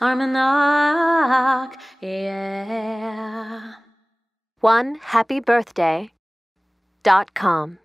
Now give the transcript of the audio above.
knock, yeah. One happy birthday dot com.